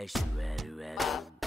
Estuary.